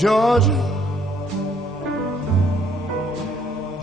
Georgia,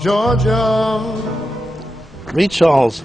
Georgia. Ray Charles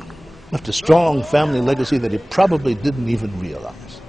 left a strong family legacy that he probably didn't even realize.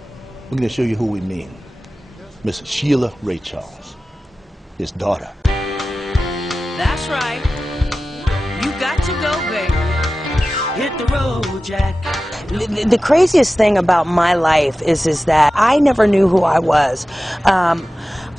We're going to show you who we mean. Miss Sheila Raye Charles, his daughter. That's right. You got to go, baby. Hit the road, Jack. The, the craziest thing about my life is is that I never knew who I was. Um,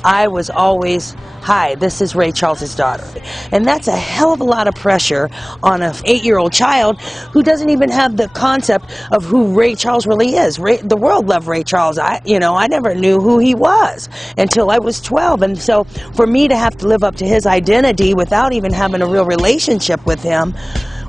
I was always, hi, this is Ray Charles's daughter. And that's a hell of a lot of pressure on an eight-year-old child who doesn't even have the concept of who Ray Charles really is. Ray, the world loved Ray Charles. I, you know, I never knew who he was until I was 12. And so for me to have to live up to his identity without even having a real relationship with him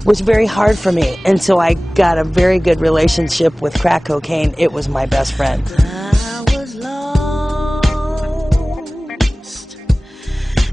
was very hard for me. And so I got a very good relationship with crack cocaine. It was my best friend. I was lost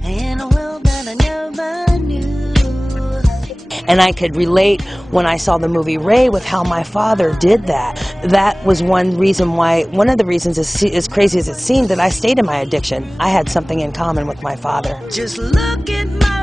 in a world that I never knew. And I could relate when I saw the movie Ray with how my father did that. That was one reason why, one of the reasons, as, as crazy as it seemed, that I stayed in my addiction. I had something in common with my father. Just look at my.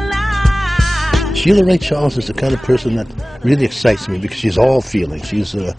Sheila Raye Charles is the kind of person that really excites me because she's all feeling. She's uh,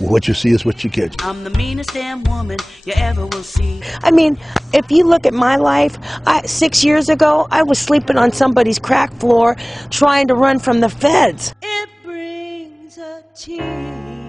what you see is what you get. I'm the meanest damn woman you ever will see. I mean, if you look at my life, I, six years ago, I was sleeping on somebody's crack floor trying to run from the feds. It brings a tear.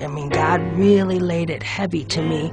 I mean, God really laid it heavy to me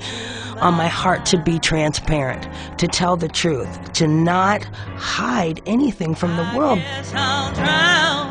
on my heart to be transparent, to tell the truth, to not hide anything from the world. Yes, I'll drown.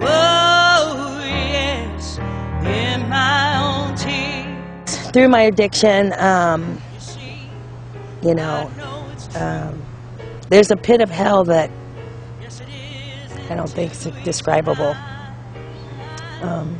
Whoa, yes, in my own tears. Through my addiction, um, you know, um, there's a pit of hell that yes, it is. I don't think is describable. Um,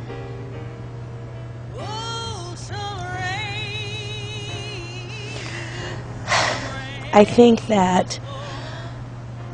I think that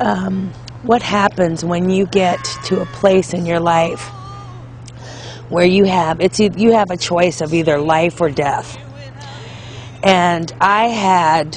um, what happens when you get to a place in your life where you have it's you have a choice of either life or death, and I had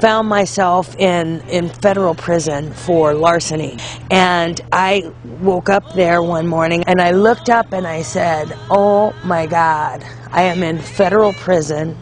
found myself in in federal prison for larceny, and I woke up there one morning and I looked up and I said, "Oh my God, I am in federal prison."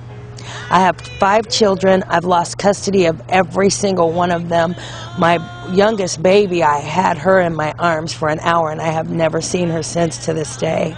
I have five children. I've lost custody of every single one of them. My youngest baby, I had her in my arms for an hour, and I have never seen her since to this day.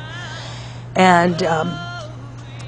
And um,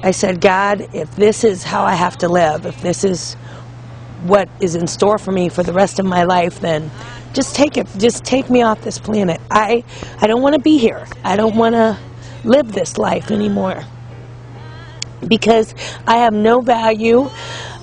I said, God, if this is how I have to live, if this is what is in store for me for the rest of my life, then just take it. Just take me off this planet. I, I don't want to be here. I don't want to live this life anymore because I have no value.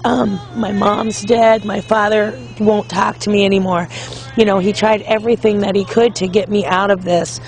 Um, my mom's dead. My father won't talk to me anymore. You know, he tried everything that he could to get me out of this.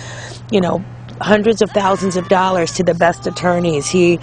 You know, hundreds of thousands of dollars to the best attorneys. He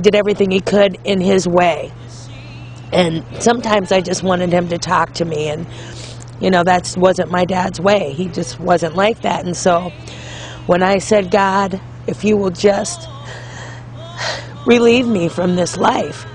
did everything he could in his way. And sometimes I just wanted him to talk to me, and you know, that wasn't my dad's way. He just wasn't like that. And so when I said, God, if you will just relieve me from this life,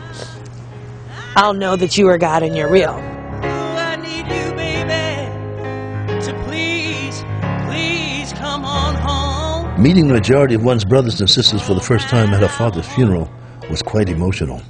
I'll know that you are God and you're real. I need you, baby, to please, please come on home. Meeting the majority of one's brothers and sisters for the first time at her father's funeral was quite emotional.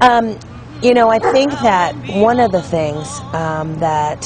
Um, you know, I think that one of the things um, that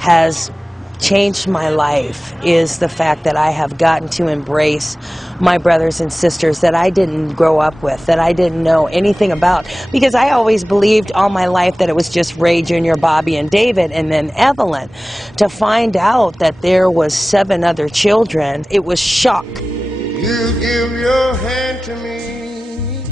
has changed my life is the fact that I have gotten to embrace my brothers and sisters that I didn't grow up with, that I didn't know anything about. Because I always believed all my life that it was just Ray Jr., Bobby, and David, and then Evelyn. To find out that there was seven other children, it was shock. You give your hand to me,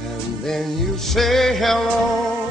and then you say hello,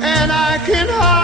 and I can speak.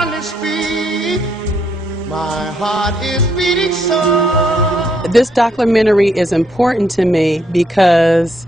My heart is beating so. This documentary is important to me because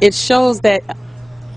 it shows that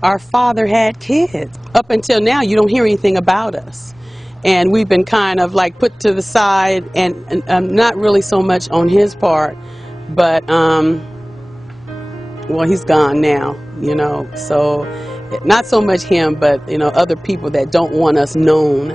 our father had kids. Up until now, you don't hear anything about us. And we've been kind of like put to the side and, and um, not really so much on his part, but, um, well, he's gone now. you know. So, not so much him, but you know, other people that don't want us known,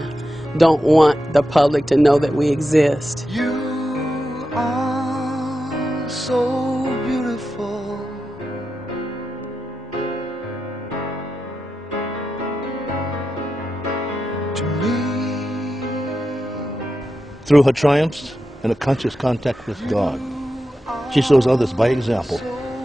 don't want the public to know that we exist. You are so beautiful. To me, Through her triumphs and a conscious contact with God, she shows others by example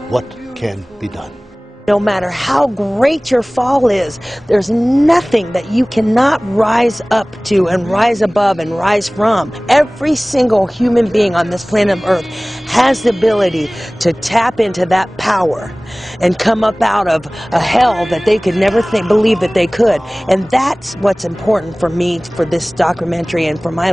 what can be done. No matter how great your fall is, there's nothing that you cannot rise up to and rise above and rise from. Every single human being on this planet of Earth has the ability to tap into that power and come up out of a hell that they could never think, believe that they could. And that's what's important for me for this documentary and for my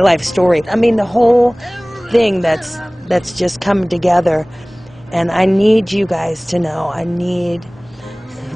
life story. I mean, the whole thing that's that's just coming together. And I need you guys to know. I need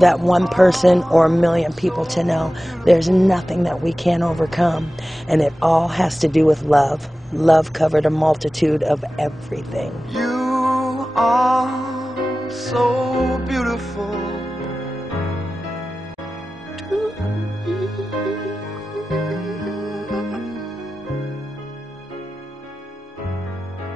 that one person or a million people to know there's nothing that we can't overcome. And it all has to do with love. Love covered a multitude of everything. you are so beautiful.